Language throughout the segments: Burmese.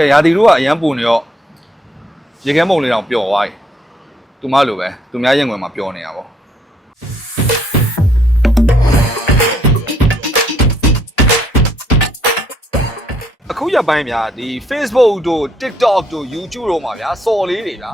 ကဲရာသီတို့ကအရန်ပူနေတော့ရေခဲမုံလေးတောင်ပျော်သွားပြီသူမလိုပဲသူများရင်ဝင်မှာပျော်နေတာပေါ့အခုရပိုင်းဗျာဒီ Facebook တို့ TikTok တို့ YouTube တို့မှာဗျာစော်လေးတွေဗျာ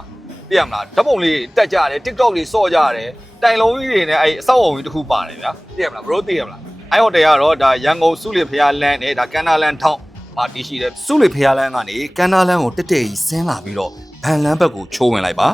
သိရမလားဓာတ်ပုံလေးတက်ကြတယ် TikTok တွေစော်ကြတယ်တိုင်လုံးကြီးတွေနဲ့အဲ့အဆောက်အုံကြီးတစ်ခုပါတယ်ဗျာသိရမလားဘရိုသိရမလားအဲ့ဟိုတယ်ကတော့ဒါရန်ကုန်စုလီဖျားလန်းနဲ့ဒါကန်နာလန်းထောင်း ပါတီရှိတယ်စုလီဖျားလန်းကနေကန်နာလန်းကိုတက်တက်ကြီးဆင်းလာပြီးတော့ဗန်လန်းဘက်ကိုချိုးဝင်လိုက်ပါ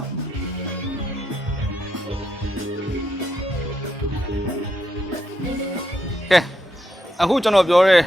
ကဲအခုကျွန်တော်ပြောတဲ့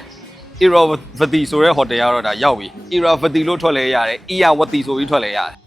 Iravati ဆိုတဲ့ဟိုတယ်ကတော့ဒါရောက်ပြီ Iravati လို့ထွက်လဲရတယ် Iyawati ဆိုပြီးထွက်လဲရတယ်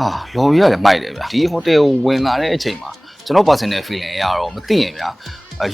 အာလော်ရီရတယ်မိုက်တယ်ဗျာဒီဟိုတယ်ကိုဝင်လာတဲ့အချိန်မှာကျွန်တော် personal feeling ရတော့မသိရင်ဗျာ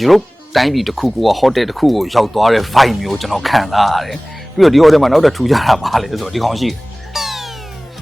ယူရိုပတိုင်းပြည်တစ်ခုကဟိုတယ်တစ်ခုကိုရောက်သွားတဲ့ vibe မျိုးကျွန်တော်ခံစားရတယ်ပြီးတော့ဒီဟိုတယ်မှာနောက်တစ်ထူးကြတာပါလေဆိုတော့ဒီကောင်ရှိတယ်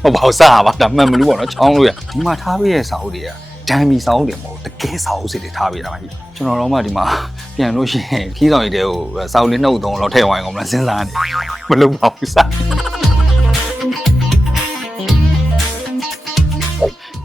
ဟုတ်ပါဘူးစားပါဒါမှန်မလို့ပေါ့နော်ချောင်းလို့ရဒီမှာထားပေးတဲ့စာအုပ်တွေကဒမ်မီစာအုပ်တွေမဟုတ်တကယ်စာအုပ်စစ်တွေထားပေးတာပါကြီးကျွန်တော်တော့မှဒီမှာပြန်လို့ရှိရင်ခီးဆောင်ရည်တဲ့ကိုစာအုပ်လေးနှုတ်သုံးတော့ထည့်ဝိုင်းကောင်မလားစဉ်းစားနေမလုပ်ပါဘူးစား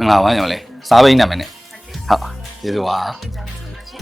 င်္ဂလာပါညီမလေးစားပိန်းနာမည်နဲ့ဟုတ်ကျေးဇူးပါ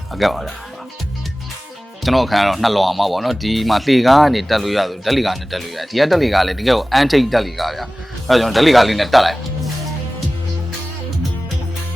ဟုတ်ကဲ့ပါဗျာကျွန်တော်အခန်းကတော့နှစ်လောအောင်ပါဗောနော်ဒီမှာတေကားကနေတက်လို့ရဆိုဓာတ်လီကားနဲ့တက်လို့ရဒီကတက်လီကားလည်းတကယ်ကိုအန်ထိတ်တက်လီကားဗျာအဲ့တော့ကျွန်တော်ဓာတ်လီကားလေးနဲ့တက်လိုက်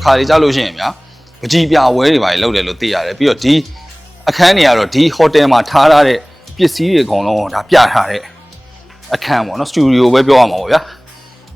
ခါလေးကြောက်လို့ရှိရင်ဗျာပကြီးပြဝဲတွေပါလေလောက်တယ်လို့သိရတယ်ပြီးတော့ဒီအခန်းတွေကတော့ဒီဟိုတယ်မှာထားထားတဲ့ပစ္စည်းတွေအကုန်လုံးဒါပြထားတဲ့အခန်းပေါ့နော်စတူဒီယိုပဲပြောရမှာပေါ့ဗျာ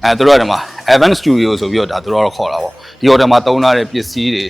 အဲသူတို့ကဒီမှာ Evan Studio ဆိုပြီးတော့ဒါသူတို့ကတော့ခေါ်တာပေါ့ဒီ hotel မှာသုံးထားတဲ့ပစ္စည်းတွေ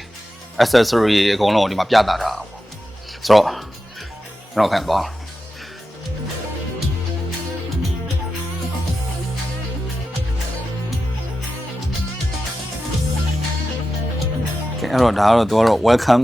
accessory တွေအကုန်လုံးကိုဒီမှာပြသထားတာပေါ့ဆိုတော့ကျွန်တော်ခံသွားကဲအဲ့တော့ဒါကတော့သူကတော့ welcome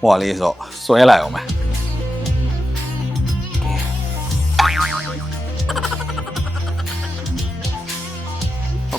ဟိုဟာလေးဆိုတော့ဆွဲလိုက်အောင်မယ်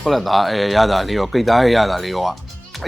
ချောကလက်သားအဲရတာလေးရောကိတ်သားရရတာလေးရောက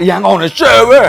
အရန်ကောင်းတယ်ရှယ်ပဲ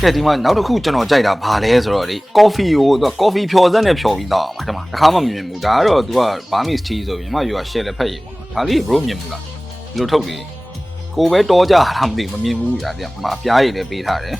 ကဲဒီမှာနောက်တစ်ခုကျွန်တော်ကြိုက်တာဘာလဲဆိုတော့ဒီ coffee ကိုသူက coffee ဖြော်စက်နဲ့ဖြော်ပြီးတောက်အောင်ပါဒီမှာတစ်ခါမှမမြင်ဘူးဒါကတော့သူက Burmese tea ဆိုရင်မှယူက share လက်ဖက်ရည်ပေါ့နော်ဒါလေး bro မြင်ဘူးလားဒီလိုထုတ်ပြီးကိုပဲတောကြတာမသိဘူးမမြင်ဘူးညာတဲ့မှာအပြားရည်လည်းပေးထားတယ်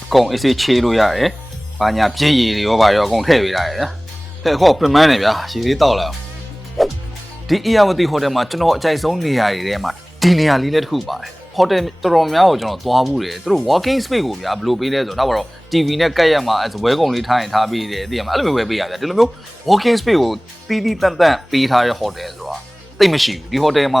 အကုန်အေးဆေးချေးလို့ရတယ်။ဘာညာပြည့်ရည်တွေရောဘာရောအကုန်ထည့်ပေးထားရတယ်။တဲ့ခေါ့ပင်မန်းနေဗျာ။ရေလေးတောက်လာအောင်။ဒီအီယာဝတီဟိုတယ်မှာကျွန်တော်အကြိုက်ဆုံးနေရာတွေထဲမှာဒီနေရာလေးလည်းတစ်ခုပါတယ်။ဟိုတယ်တော်တော်များကိုကျွန်တော်သွားဘူးတယ်။သူတို့ walking space ကိုဗျာဘယ်လိုပေးလဲဆိုတော့တော့ TV နဲ့ကက်ရက်မှာဇပွဲကုံလေးထားရင်ထားပေးတယ်သိရမှာအဲ့လိုမျိုးပဲပေးရဗျာ။ဒီလိုမျိုး walking space ကိုတီးတီးတန့်တန့်ပေးထားတဲ့ဟိုတယ်ဆိုတော့ တိတ်မရှိဘူးဒီဟိုတယ်မှာ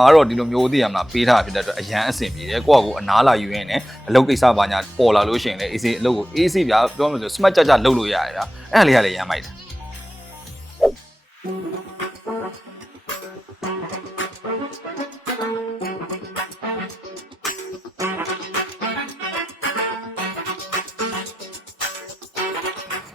ကတော့ဒီလိုမျိုးသိရမလားပေးထားတာဖြစ်တဲ့အတွက်အရန်အဆင်ပြေတယ်ကိုယ့်အကူအနားလာယူရင်းနဲ့အလုပ်ကိစ္စဘာညာပေါ်လာလို့ရှိရင်လည်းအေးစေးအလုပ်ကိုအေးစေးဗျာပြောမှဆို smart ကြကြလုပ်လို့ရတယ်ဗျာအဲ့ဒါလေးကလည်းရမ်းမိုက်တယ်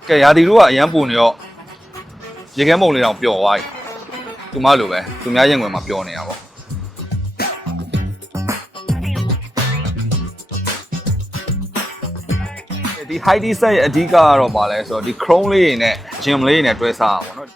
ကဲရာသီတို့ကအရန်ပူနေတော့ရေခဲမုံလေးတောင်ပျော်သွားပြီ သူမလိုပဲသူများရင်ဝင်မှာပျော်နေတာပေါ့ဒီ high D set ရဲ့အဓိကကတော့ပါလဲဆိုတော့ဒီ chrome လေးတွေနဲ့ gym လေးတွေနဲ့တွဲစားတာပေါ့နော်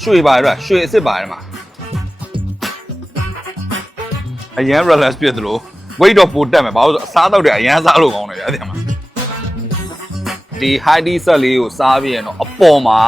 ရွှေပါရရွှေအစ်စ်ပါရမှာအရန် relax ဖြစ်သလို weight တော့ပိုတက်မယ်ဘာလို့ဆိုအစားတော့တယ်အရန်စားလို့ကောင်းတယ်ဗျာအဲ့ဒီမှာဒီ high D set လေးကိုစားပြီးရင်တော့အပေါ်မှာ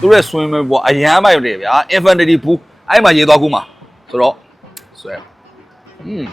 သူတို့ရဲ့ swimmer ပေါ်အရန်မိုက်တယ်ဗျာ infinity pool အဲ့မှာရေသွားကူးမှာဆိုတော့ဆွဲอืม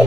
မင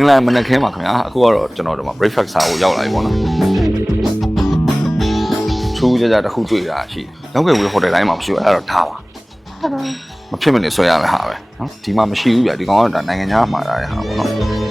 ်္ဂလာမနက်ခင်းပါခင်ဗျာအခုကတော့ကျွန်တော်တို့မှာ breakfast စားဖို့ရောက်လာပြီပေါ့နော်ထူးကြကြတစ်ခုတွေ့တာရှိတယ်နောက်ခဲ့ဝေးဟိုတယ်တိုင်းမှာမရှိဘူးအဲ့တော့ထားပါမဖြစ်မနေဆွဲရမယ်ဟာပဲနော်ဒီမှာမရှိဘူးဗျဒီကောင်ကတော့ဒါနိုင်ငံခြားမှာလာတဲ့ဟာပေါ့နော်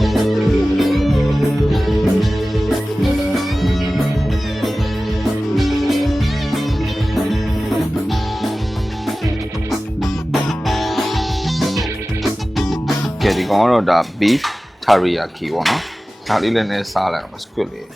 ကဲဒီကောင်ကတော့ဒါ beef teriyaki ပေါ့နော်ဒါလေးလည်းနည်းစားလိုက်အောင် squid လေး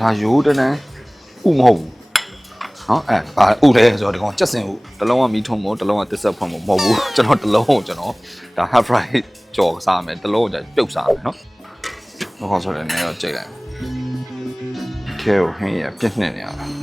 ဒါရိုးတန်းတန်းဥမဟုတ်ဘူးနော်အဲဘာဥလဲဆိုတော့ဒီကောင်ချက်စင်ဥတစ်လုံးကမီးထုံမို့တစ်လုံးကတစ်ဆက်ဖွင့်မို့မဟုတ်ဘူးကျွန်တော်တစ်လုံးကိုကျွန်တော်ဒါ half fry ကြော်စားမယ်တစ်လုံးကိုကျပြုတ်စားမယ်နော်ဘယ်ကောင်ဆိုလဲနည်းတော့ကြိတ်လိုက်ခဲကိုဟင်းရပြည့်နေနေရတာ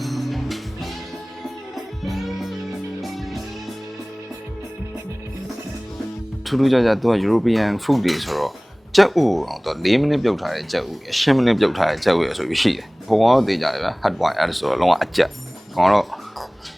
ထူးထူးခြားခြားသူက European food တွေဆိုတော့ကြက်ဥကိုတော့သူ4မိနစ်ပြုတ်ထားတဲ့ကြက်ဥရ10မိနစ်ပြုတ်ထားတဲ့ကြက်ဥရဆိုပြီးရှိတယ်။ဘုံကတော့သိကြတယ်ဗျာ hot boil အဲ့ဒါဆိုတော့လုံးဝအကြက်။ကောင်ကတော့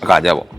အကာကြက်ပေါ့။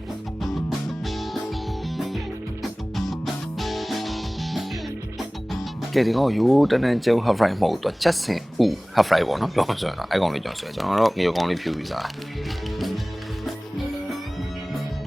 ကဲဒီကောင်ရိုးတန်းတန်းကြက်ဥ hot fry မဟုတ်ဘူးသူချက်စင်ဥ hot fry ပေါ့နော်ပြောမှဆိုရင်တော့အဲ့ကောင်လေးကျွန်တော်ဆွဲကျွန်တော်တော့ငရုတ်ကောင်လေးဖြူပြီးစားတယ်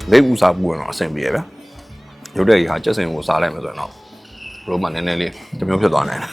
။လေးဥစားပူရင်တော့အဆင်ပြေဗျာ။ရုပ်တဲ့ကြီးဟာချက်စင်ကိုစားလိုက်မယ်ဆိုရင်တော့ဘ ရိုးမှနည်းနည်းလေးတစ်မျိုးဖြစ်သွားနိုင်တယ်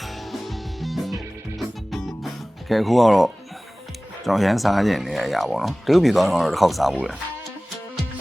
ကဲအခုကတော့ကျွန်တော်ရမ်းစားကျင်နေတဲ့အရာပေါ့နော်တရုတ်ပြည်သွားတော့တစ်ခေါက်စားဘူးလေ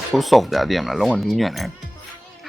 ဆိုးဆော့ပြတည်ရမလားလုံးဝနူးညံ့တယ်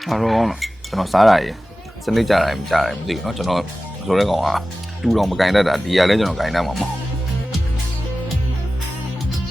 အားလုံးကောင်းတော့ကျွန်တော်စားတာရေစနစ်ကြတာရေမကြတာရေမသိဘူးနော်ကျွန်တော်ဆိုတဲ့ကောင်ကတူတော်မကင်တတ်တာဒီရလဲကျွန်တော်ကင်တတ်မှာမဟုတ်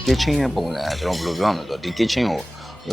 kitchen ရဲ့ပုံစံကကျွန်တော်ဘယ်လိုပြောရမလဲဆိုတော့ဒီ kitchen ကို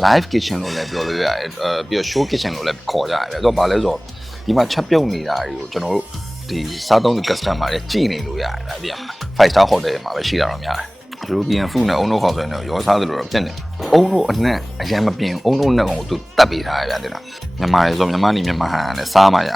live kitchen လို့လည်းပြောလို့ရတယ်ပြီးတော့ show kitchen လို့လည်းခေါ်ကြရတယ်ဆိုတော့ဘာလဲဆိုတော့ ဒီမှာချက်ပြုတ်နေတာတွေကိုကျွန်တော်တို့ဒီစားသုံးသူ customer တွေကြည့်နေလို့ရတယ်ဗျာ5 star hotel မှာပဲရှိတာတော့များတယ် European food နဲ့အုံတို့ခေါ်ဆိုရင်တော့ရောစားသလိုတော့ပြက်နေအုံတို့အနက်အရင်မပြင်အုံတို့နဲ့ကောင်ကိုသူတတ်ပေးထားရဗျာတဲ့လားမြန်မာလေဆိုမြန်မာနေမြန်မာဟန်နဲ့စားမှရ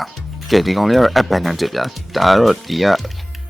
ကဲဒီကောင်လေးကတော့ app benefit ဗျာဒါကတော့ဒီက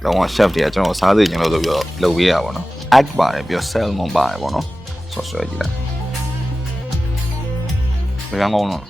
လောက chef တွေကကျွန်တော်စားသိချင်လို့ဆိုပြီးတော့လုပ်ပေးရပါတော့ egg ပါတယ်ပြီးတော့ salmon ပါတယ်ပေါ့နော်ဆော့ဆွဲကြည့်လိုက်ဘယ်ကောင်တော့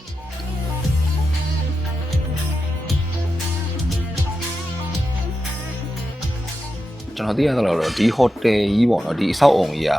ကျွန်တော်သိရသလောက်တော့ဒီ hotel ကြီးပေါ့နော်ဒီအဆောက်အုံကြီးက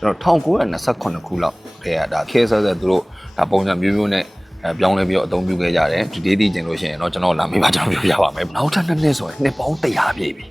ကျွန်တော်1928ခုလောက်တည်းကဒါခဲဆက်ဆက်သူတို့ဒါပုံစံမျိုးမျိုးနဲ့အဲပြောင်းလဲပြီးတော့အသုံးပြုခဲ့ကြတယ်ဒီဒေးသိကျင်လို့ရှိရင်တော့ကျွန်တော်လာမေးပါကျွန်တော်ပြောပြပါမယ်နောက်ထပ်နှစ်နှစ်ဆိုရင်နှစ်ပေါင်း100ပြည့်ပြီ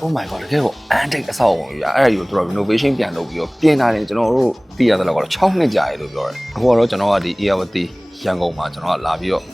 Oh my god တကယ်ကိုအန်တိတ်အဆောက်အုံကြီးอ่ะအဲ့ဒါကြီးကိုသူတို့ renovation ပြန်လုပ်ပြီးတော့ပြင်လာတယ်ကျွန်တော်တို့သိရသလောက်ကတော့6နှစ်ကြာရေလို့ပြောတယ်အခုကတော့ကျွန်တော်ကဒီ Airwati ရန်ကုန်မှာကျွန်တော်ကလာပြီးတော့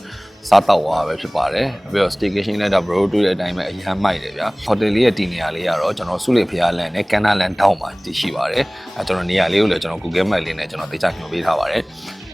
စားတော့သွားပဲဖြစ်ပါတယ်ပြီးတော့ staycation နဲ့ဒါ bro တွေ့တဲ့အတိုင်းပဲအရန်မိုက်တယ်ဗျာ hotel လေးရဲ့တည်နေရာလေးကတော့ကျွန်တော်စုလေဖျားလန်နဲ့ကန်နာလန်တောင်းမှာတည်ရှိပါတယ်အဲကျွန်တော်နေရာလေးကိုလည်းကျွန်တော် Google Map လေးနဲ့ကျွန်တော်သိချညွှန်ပေးထားပါတယ်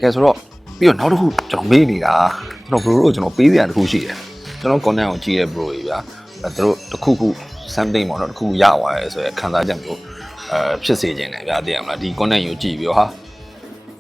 ကဲဆိုတော့ပြီးတော့နောက်တစ်ခုကျွန်တော်မေးနေတာကျွန်တော် bro တို့ကျွန်တော်ပေးစရာတစ်ခုရှိတယ်ကျွန်တော် content ကိုကြည့်ရ bro ကြီးဗျာအဲသူတို့တစ်ခုခု something ပေါ့နော်တစ်ခုရသွားရဲဆိုရယ်ခံစားချက်မျိုးအဲဖြစ်စေခြင်းတယ်ဗျာသိရမလားဒီ content ကိုကြည့်ပြီးတော့ဟာ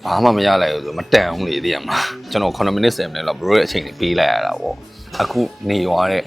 ဘာမှမရလိုက်ဘူးဆိုမတန်အောင်လေသိရမလားကျွန်တော်9မိနစ်10မိနစ်လောက် bro ရဲ့အချိန်လေးပေးလိုက်ရတာပေါ့အခုနေရွာတဲ့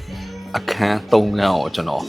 အခန်း3ခန်းကိုကျွန်တော်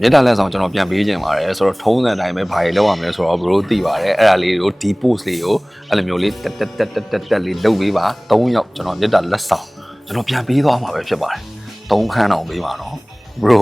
မြေတားလက်ဆောင်ကျွန်တော်ပြန်ပေးခြင်းပါတယ်ဆိုတော့ထုံးစံတိုင်းပဲဘာတွေလောက်ရမလဲဆိုတော့ bro သိပါတယ်အဲ့ဒါလေးကိုဒီ post လေးကိုအဲ့လိုမျိုးလေးတက်တက်တက်တက်တက်တက်လေးလုပ်ပေးပါ3ယောက်ကျွန်တော်မြေတားလက်ဆောင်ကျွန်တော်ပြန်ပေးသွားမှာပဲဖြစ်ပါတယ်3ခန်းတော့ပေးပါနော် bro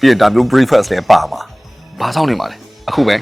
ပြီးရင်ဒါမျိုး breakfast လည်းပါမှာဘာဆောင်နေမှာလဲအခုပဲ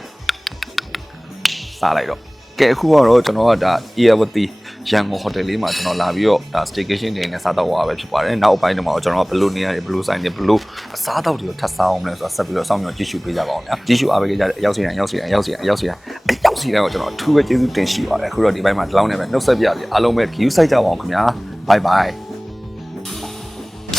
စားလိုက်တော့ ကဲအခုကတော့ကျွန်တော်ကဒါ Airwati ရန်ကုန်ဟိုတယ်လေးမှာကျွန်တော်လာပြီးတော့ဒါ staycation တွေနဲ့စားတော့ဝါပဲဖြစ်ပါတယ်နောက်အပိုင်းတွေမှာတော့ကျွန်တော်ကဘလို့နေရတယ်ဘလို့ဆိုင်နေဘလို့အစားအသောက်တွေကိုထပ်စားအောင်လဲဆိုတော့ဆက်ပြီးတော့စောင့်မျှော်ကြည့်ရှုပေးကြပါအောင်ဗျာကြည့်ရှုအားပေးကြတဲ့အရောက်စီတိုင်းရောက်စီတိုင်းရောက်စီတိုင်းရောက်စီတိုင်းအရောက်စီတိုင်းကိုကျွန်တော်အထူးပဲကျေးဇူးတင်ရှိပါတယ်အခုတော့ဒီဘက်မှာဒီလောက်နဲ့ပဲနှုတ်ဆက်ပြရစီအားလုံးပဲ view site ကြပါအောင်ခင်ဗျာ bye bye